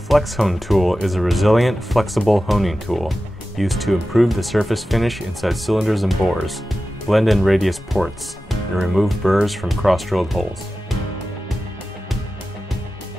flex hone tool is a resilient, flexible honing tool used to improve the surface finish inside cylinders and bores, blend in radius ports, and remove burrs from cross-drilled holes.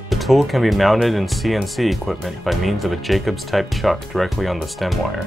The tool can be mounted in CNC equipment by means of a Jacobs-type chuck directly on the stem wire.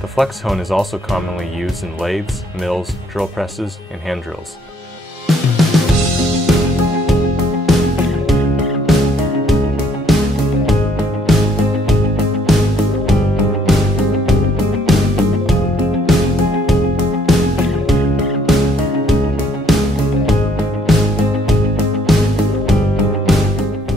The flex hone is also commonly used in lathes, mills, drill presses, and hand drills.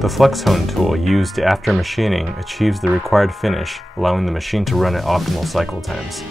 The flex hone tool used after machining achieves the required finish, allowing the machine to run at optimal cycle times.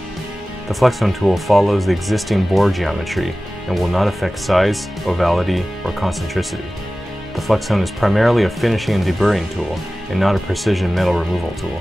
The flex hone tool follows the existing bore geometry and will not affect size, ovality, or concentricity. The flex hone is primarily a finishing and deburring tool and not a precision metal removal tool.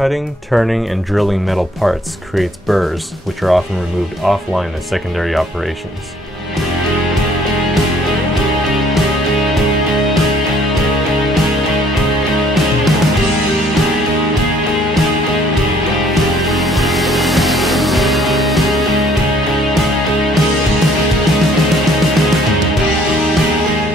Cutting, turning, and drilling metal parts creates burrs, which are often removed offline as secondary operations.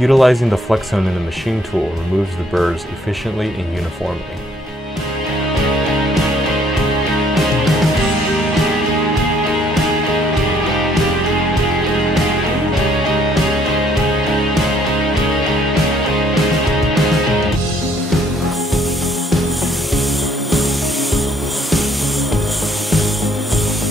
Utilizing the flex hone in the machine tool removes the burrs efficiently and uniformly.